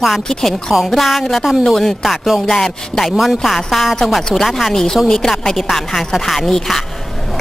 ความคิดเห็นของร่างรัฐธรรมนูญจากโรงแรมไดมอนด์พลาซ่าจังหวัดสุราษฎร์ธานี ช่วงนี้กลับไปติดตามทางสถานีค่ะ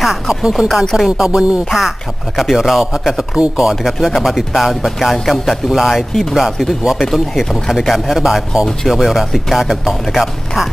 ค่ะ ขอบคุณคุณกรณ์ชรินทร์โตบุญมีค่ะ ครับแล้วครับ เดี๋ยวเราพักกันสักครู่ก่อนนะครับช่วงหน้ากลับมาติดตามปฏิบัติการกำจัดยุงลายที่บราซิลที่ถือว่าเป็นต้นเหตุสำคัญในการแพร่ระบาดของเชื้อไวรัสซิก้ากันต่อนะครับ ค่ะ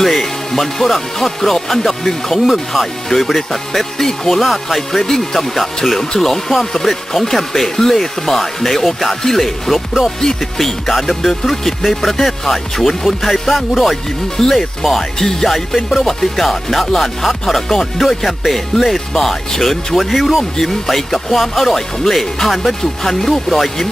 เล่มันฝรั่งทอดกรอบอันดับหนึ่งของเมืองไทย โดยบริษัทเ e ปซี่โคลาไทยเทรดดิ้งจำกัด เฉลิมฉลองความสำเร็จของแคมเปญเล่สมาย ในโอกาสที่เล่ครบรอบ 20 ปี การดำเนินธุรกิจในประเทศไทย ชวนคนไทยสร้างรอยยิ้มเล่สมายที่ใหญ่เป็นประวัติการณ์ณลานพักพารากอนด้วยแคมเปญเล่สมายเชิญชวนให้ร่วมยิ้มไปกับความอร่อยของเล่ผ่านบรรจุภัณฑ์รูปรอยยิ้ม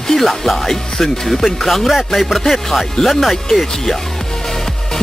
ที่หลากหลาย ซึ่งถือเป็นครั้งแรกในประเทศไทยและในเอเชีย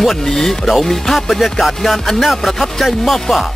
วันนี้เรามีภาพบรรยากาศงานอันน่าประทับใจมาฝาก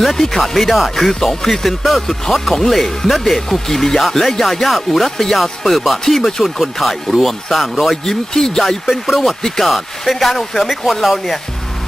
และที่ขาดไม่ได้คือ2พรีเซนเตอร์สุดฮอตของเลณเดชน์คุกิมิยะ และยาย่าอุรัสยาสเปอร์บัตที่มาชวนคนไทยร่วมสร้างรอยยิ้มที่ใหญ่เป็นประวัติการณ์เป็นการส่งเสริมให้คนเราเนี่ย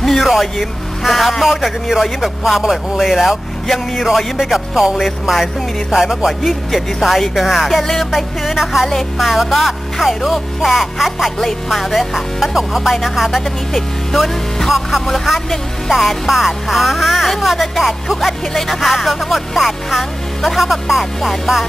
มีรอยยิ้มนะครับ นอกจากจะมีรอยยิ้มกับความอร่อยของเลแล้ว ยังมีรอยยิ้มไปกับซองเลสมายซึ่งมีดีไซน์มากกว่า 27 ดีไซน์อีกต่างหาก อย่าลืมไปซื้อนะคะเลสมาแล้วก็ถ่ายรูปแชร์แฮชแท็กเลสมาด้วยค่ะก็ส่งเข้าไปนะคะ ก็จะมีสิทธิ์ลุ้นทองคำมูลค่า1 0 0 0 0แสนบาทค่ะ อ่าฮะซึ่งเราจะแจกทุกอาทิตย์เลยนะคะรวมทั้งหมด 8 ครั้ง ก็เท่ากับ8แสนบาท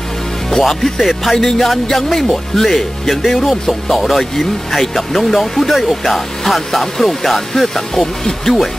ความพิเศษภายในงานยังไม่หมด เล่ยังได้ร่วมส่งต่อรอยยิ้มให้กับน้องๆผู้ด้อยโอกาส ผ่าน 3 โครงการเพื่อสังคมอีกด้วย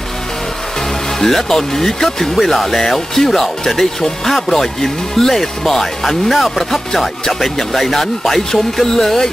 และตอนนี้ก็ถึงเวลาแล้วที่เราจะได้ชมภาพรอยยิ้มเลสมายอันน่าประทับใจจะเป็นอย่างไรนั้นไปชมกันเลย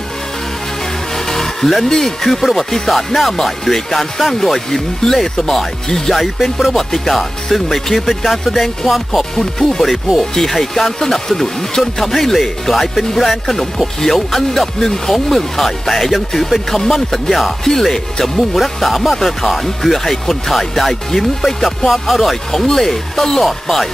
และนี่คือประวัติศาสตร์หน้าใหม่ด้วยการสร้างรอยยิ้มเล่สมายที่ใหญ่เป็นประวัติการณ์ซึ่งไม่เพียงเป็นการแสดงความขอบคุณผู้บริโภคที่ให้การสนับสนุนจนทำให้เล่กลายเป็นแบรนด์ขนมขบเคี้ยวอันดับหนึ่งของเมืองไทย แต่ยังถือเป็นคำมั่นสัญญาที่เล่จะมุ่งรักษามาตรฐาน เพื่อให้คนไทยได้ยิ้มไปกับความอร่อยของเล่ตลอดไป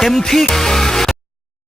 เต็มที่